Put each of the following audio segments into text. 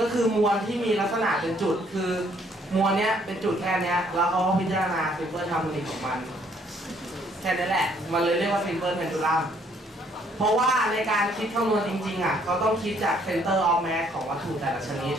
ก็คือมวลที่มีลักษณะเป็นจุดคือมวลเนี้ยเป็นจุดแค่เนี้ยแล้วเขาก็พิจารณาซิมเปิลทาร์โมนิกของมันแค่นั้นแหละ มันเลยเรียกว่าซิมเปิลเพนดูลัมเพราะว่าในการคิดคำนวณจริงๆอะเขาต้องคิดจาก center of mass ของวัตถุแต่ละชนิด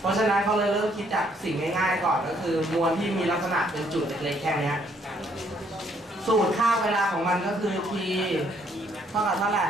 เพราะฉะนั้นเขาเลยเริ่มคิดจากสิ่งง่ายๆก่อนก็คือ มวลที่มีลักษณะเป็นจุดเล็กๆแค่เนี้ยสูตรค่าเวลาของมันก็คือ t เท่ากับเท่าไหร่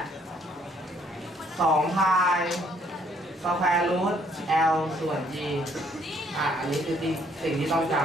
2พาย สแควร์รูท l ส่วน g อะอันนี้คือที่สิ่งที่ต้องจำ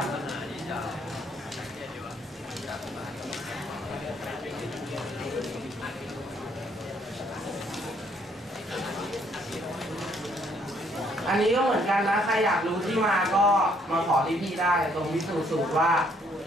อันนี้ก็เหมือนกันนะ ใครอยากรู้ที่มาก็มาขอที่พี่ได้ ตรงวิสูตรสูตรว่า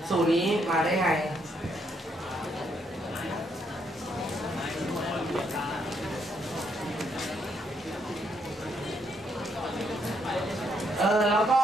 สูตรนี้มาได้ไง ออแล้วก็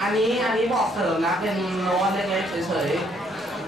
อันนี้อันนี้บอกเสริมนะเป็นโน้ตเล็กๆเฉย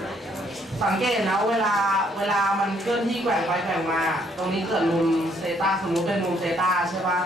ๆ สังเกตนะเวลาเวลามันเคลื่อนที่แกว่งไปแกว่งมา ตรงนี้เกิดมุมเซตาสมมุติเป็นมุมเซตาใช่ปะ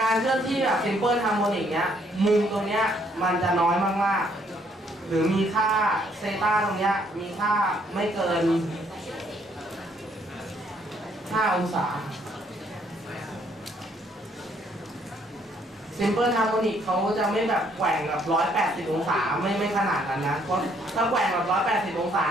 การเคลื่อนที่แบบซิมเปิลฮาร์โมนิกเนี้ยมุมตรงเนี้ยมันจะน้อยมากๆ หรือมีค่าเซตาตรงเนี้ยมีค่าไม่เกิน5องศา ซิมเปิลฮาร์โมนิกเขาจะไม่แบบแกว่งแบบ180 องศาไม่ไม่ขนาดนั้นนะเพราะถ้าแกว่งแบบ180 องศา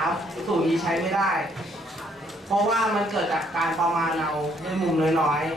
สูตรนี้ใช้ไม่ได้ เพราะว่ามันเกิดจากการประมาณเอาด้วยมุมน้อยๆ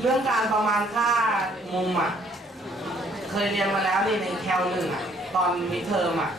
เรื่องการประมาณค่ามุมอะ เคยเรียนมาแล้วนี่ในแคลหนึ่งอะ ตอนมิดเทอมอะ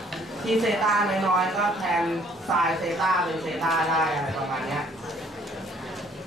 ที่เซต้าน้อยๆ ก็แทนไซน์เซต้าเป็นเซต้าได้อะไรประมาณเนี้ย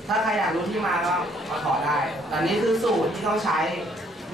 ถ้าใครอยากรู้ที่มาก็มาขอได้ แต่นี่คือสูตรที่ต้องใช้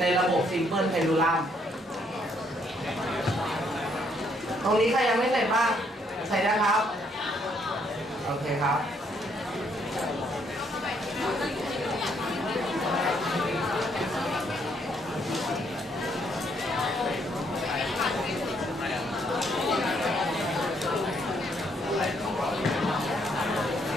ในระบบ Simple Pendulum ตรงนี้ใครยังไม่เสร็จบ้าง ใส่ได้ครับ โอเคครับ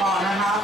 ต่อนะครับ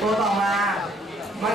ตัวต่อมา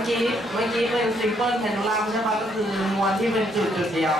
เมื่อกี้เมื่อกี้เป็น simple pendulum ใช่ปะก็คือมวลที่เป็นจุดจุดเดียว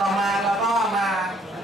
ต่อมาเราก็มา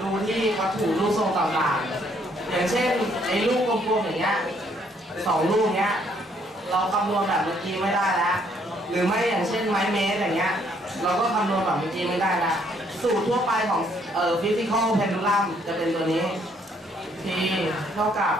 ดูที่วัตถุรูปทรงต่างๆอย่างเช่นไอ้ลูกกลมๆอย่างเงี้ยสองลูกเนี้ย เราคำนวณแบบเมื่อกี้ไม่ได้แล้วหรือไม่อย่างเช่นไม้เมตรอย่างเงี้ย เราก็คำนวณแบบเมื่อกี้ไม่ได้แล้วสูตรทั่วไปของเอ่อ physical pendulum จะเป็นตัวนี้ t เท่ากับ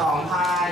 สองพาย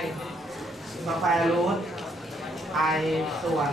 สแควร์รูท i ส่วน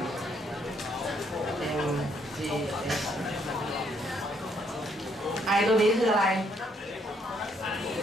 m g s i ตัวนี้คืออะไร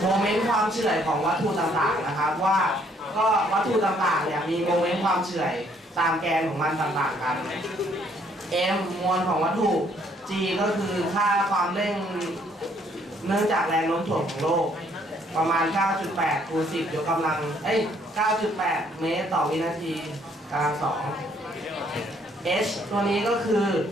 โมเมนต์ความเฉื่อยของวัตถุต่างๆนะครับว่าก็วัตถุต่างๆเนี่ยมีโมเมนต์ความเฉื่อยตามแกนของมันต่างๆกัน m มวลของวัตถุ g ก็คือค่าความเร่งเนื่องจากแรงโน้มถ่วงของโลก ประมาณ 9.8คูณ10ยกกำลัง เอ้ย 9.8 เมตรต่อวินาที กลังสอง h ตัวนี้ก็คือ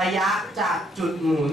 ระยะจากจุดหมุน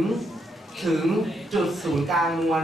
ถึงจุดศูนย์กลางมวล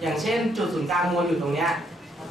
อย่างเช่น จุดศูนย์กลางมวลอยู่ตรงเนี้ย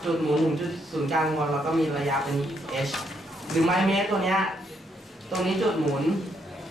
จุดหมุนถึงจุดศูนย์กลางมวลเราก็มีระยะเป็น h หรือไมล์เมตรตัวเนี้ย ตรงนี้จุดหมุน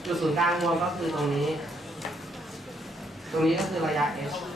จุดศูนย์กลางมวลก็คือตรงนี้ ตรงนี้ก็คือระยะ h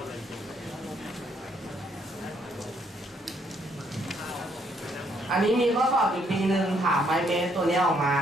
อันนี้มีข้อสอบอยู่ปีหนึ่งถามไมเมตรตัวนี้ออกมา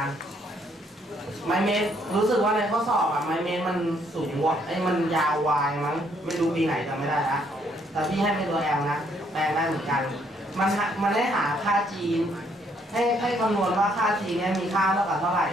ไมเมตรรู้สึกว่าในข้อสอบอะไมเมตรมันสูงกว่าไอ้มันยาววายมั้งไม่รู้ปีไหนจำไม่ได้ละแต่พี่ให้เป็นตัว L นะแปลงได้เหมือนกันมันมันได้หาค่า G ให้ให้คำนวณว่าค่า G เนี่ยมีค่าเท่ากับเท่าไหร่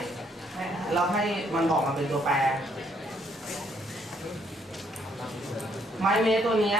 ให้แล้วให้มันบอกมาเป็นตัวแปร ไมเมตรตัวนี้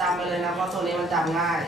จำไปเลยนะเพราะตัวนี้มันจำง่าย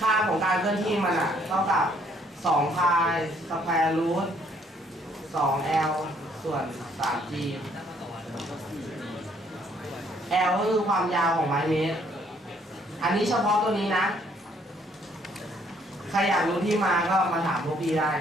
ค่าของการเคลื่อนที่มันอะเท่ากับ2พายสแควร์รูท2 L ส่วน 3G L ก็คือความยาวของไม้เมตร อันนี้เฉพาะตัวนี้นะ ใครอยากรู้ที่มาก็มาถามพวกพี่ได้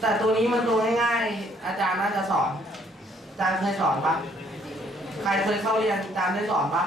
แต่ตัวนี้มันตัวง่ายๆ อาจารย์น่าจะสอน อาจารย์เคยสอนปะใครเคยเข้าเรียนอาจารย์ได้สอนปะ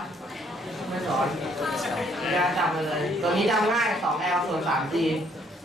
ไม่สอนยาจารย์จำไปเลย ตัวนี้จำง่าย 2L ส่วน 3G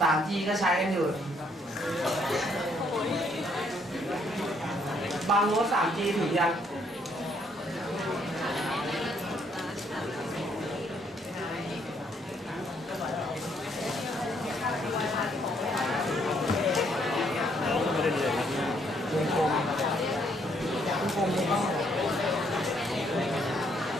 3G ก็ใช้กันอยู่ บางโน้ต 3G ถึงยัง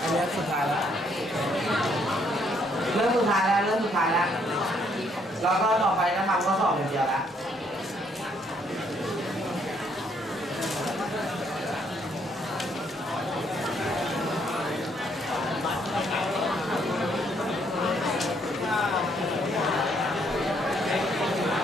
อันนี้สุดท้ายแล้ว เริ่มสุดท้ายแล้วเริ่มสุดท้ายแล้ว แล้วก็ต่อไปก็ทำข้อสอบอย่างเดียวล้ว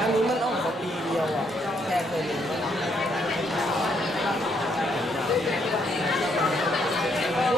อันนี้มันออกมาปีเดียวอะแค่เคยเรียนลู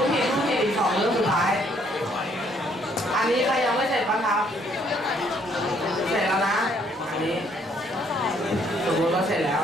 กผิดลูกผิดอีกสองเรื่องสุดท้าย อันนี้ใครยังไม่เสร็จบ้างครับ เสร็จแล้วนะ อันนี้ สมมติว่าเสร็จแล้ว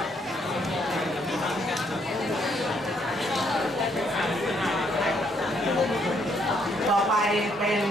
ต่อไปเป็น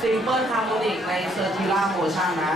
simple harmonic ในเซอร์คิล่าโมชั่นนะ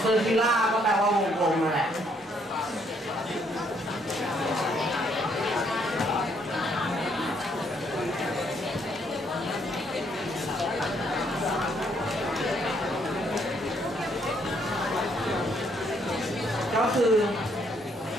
เซอร์จิล่าก็แปลว่าวงกลมนั่นแหละ ก็ คือ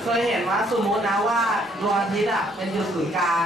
เคยเห็นว่าสมมตินะว่าดวงอาทิตย์อะเป็นจุดศูนย์กลาง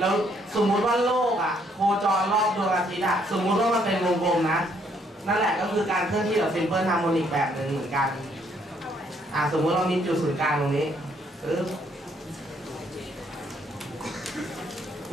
แล้วสมมุติว่าโลกอะ โคจรรอบดวงอาทิตย์อะ สมมุติว่ามันเป็นวงกลมนะ นั่นแหละก็คือการเคลื่อนที่แบบซิมเพิลฮาร์โมนิกแบบหนึ่งเหมือนกัน อ่าสมมุติเรามีจุดศูนย์กลางตรงนี้ปึ๊บ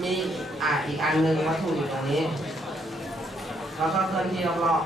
มีอ่าอีกอันหนึ่งวัตถุอยู่ตรงนี้ แล้วก็เคลื่อนที่รอบ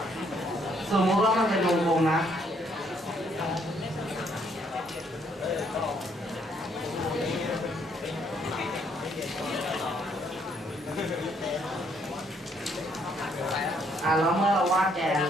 ๆสมมุติว่ามันเป็นวงกลมนะ อ่าแล้วเมื่อเราวแกน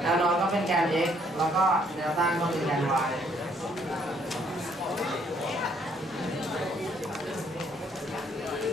แนวนอนก็เป็นแกน x แล้วก็แนวตั้งก็เป็นแกน y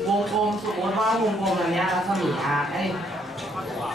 วงกลมสมมติว่าวงกลมอันนี้รัศมี r เอ้ย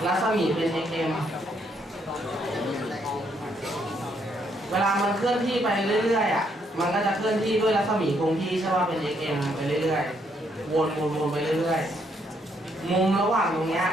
รัศมีเป็น xm เวลามันเคลื่อนที่ไปเรื่อยๆอะ มันก็จะเคลื่อนที่ด้วยรัศมีคงที่ใช่ว่าเป็น xm ไปเรื่อยๆ วนวนวนไปเรื่อยๆ มุมระหว่างตรงเนี้ย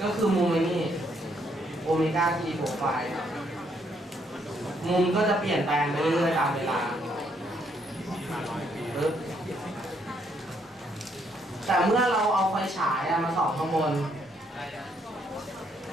ก็คือมุมไอ้นี่โอเมก้าทีโปรไฟล์มุมก็จะเปลี่ยนแปลงไปเรื่อยๆตามเวลาแต่เมื่อเราเอาไฟฉายมาส่องข้างบน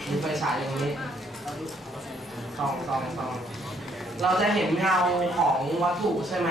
มีไฟฉายอย่างนี้ส่องส่องส่องเราจะเห็นเงาของวัตถุใช่ไหม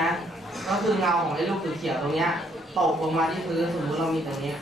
ก็คือเงาของไอ้ลูกเขียวตรงเนี้ย ตกลงมาที่พื้นสมมติเรามีตรงนี้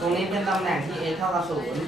ตรงนี้เป็นตำแหน่งที่ x เท่ากับศูนย์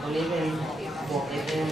ตรงนี้เป็นบวก xm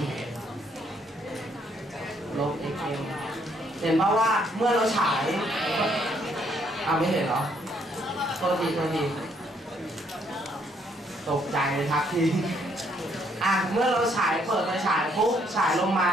ลบ xm เห็นป่าว่าเมื่อเราฉายอ่าไม่เห็นเหรอโทษทีโทษทีตกใจเลยครับทีอะเมื่อเราฉายเปิดไฟฉายปุ๊บฉายลงมา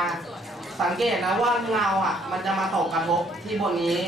สังเกตนะว่าเงาอะ มันจะมาตกกระทบที่บนนี้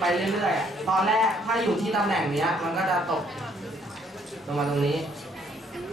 ไปเรื่อยๆอะตอนแรกถ้าอยู่ที่ตำแหน่งเนี้ย มันก็จะตกลงมาตรงนี้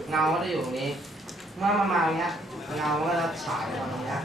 เงาก็จะอยู่ตรงนี้ เมื่อมันมาอย่างเงี้ย เงามันก็จะฉายมาตรงเนี้ย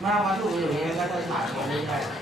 เมื่อวัตถุอยู่ตรงนี้มันก็จะฉายมาเรื่อยๆ